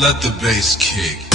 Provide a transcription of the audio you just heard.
Let the bass kick.